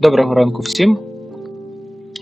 Доброго ранку всім.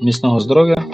Міцного здоров'я.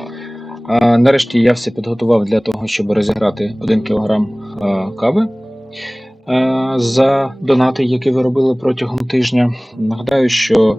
Нарешті я все підготував для того, щоб розіграти 1 кг кави за донати, які ви робили протягом тижня. Нагадаю, що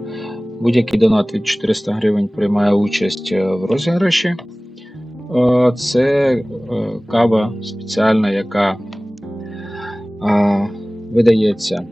будь-який донат від 400 гривень приймає участь е, в розіграші. Е, Це е, кава спеціальна, яка видається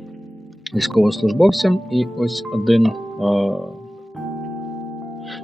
військовослужбовцям. І ось один е,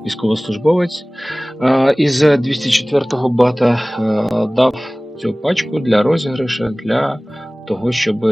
військовослужбовець е, із 204-го бата е, дав цю пачку для розіграшу для того, щоб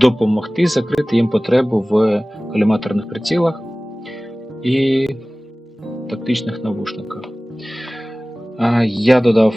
допомогти закрити їм потребу в коліматорних прицілах і тактичних навушниках. Я додав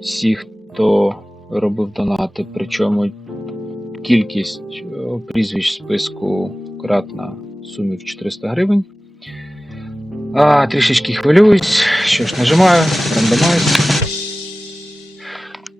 всіх, хто робив донати, причому кількість е, прізвищ списку кратна сумі в 400 гривень. А, трішечки хвилююсь. Що ж, нажимаю, рандомайз.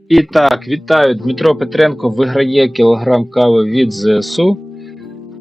І так, вітаю. Дмитро Петренко виграє кілограм кави від ЗСУ.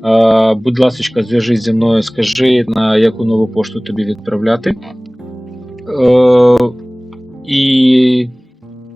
А, будь ласка, зв'яжись зі мною, скажи, на яку нову пошту тобі відправляти. Е, і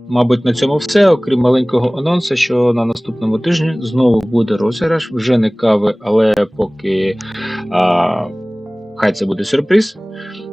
Мабуть, на цьому все, окрім маленького анонсу, що на наступному тижні знову буде розіграш, вже не кави, але поки а, хай це буде сюрприз.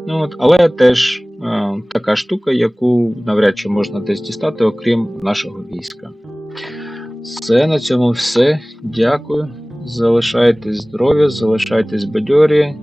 Ну, от, але теж а, така штука, яку навряд чи можна десь дістати, окрім нашого війська. Все, на цьому все. Дякую. Залишайтесь здорові, залишайтесь бадьорі,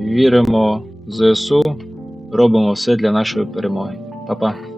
віримо в ЗСУ, робимо все для нашої перемоги. Па-па.